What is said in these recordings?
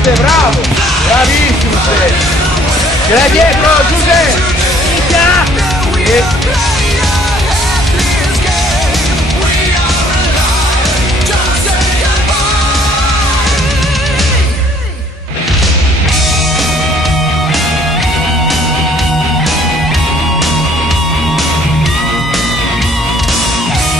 Giuseppe, bravo! Bravissimo Giuseppe! L'hai dietro, Giuseppe!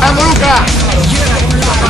Vamos Luca!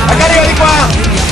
Magari di qua!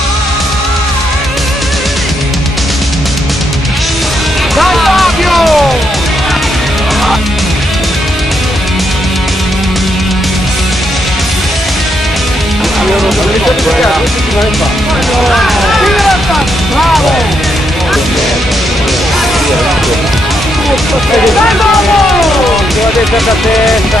La testa,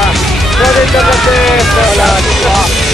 sono dentro la testa, la Oh,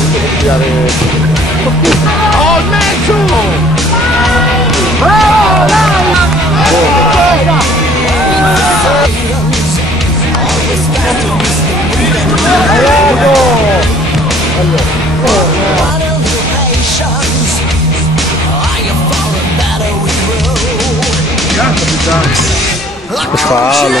Fallo.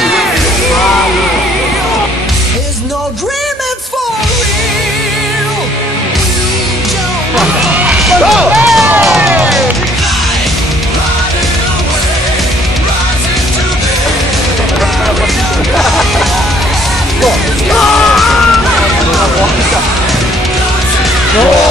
There's no dream, it's for real. Signori,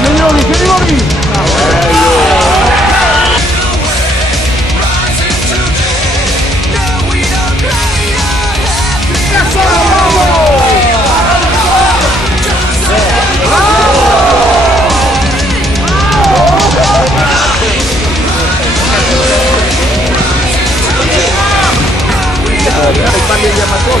familia Mateo.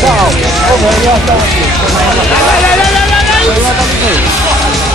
Chao. Vamos, lá. Vamos lá, vamos lá. Vamos lá,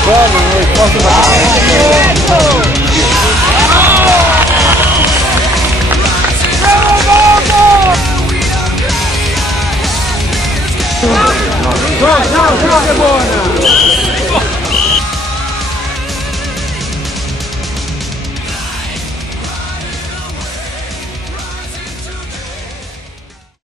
¡Vamos, vamos! ¡Vamos, vamos!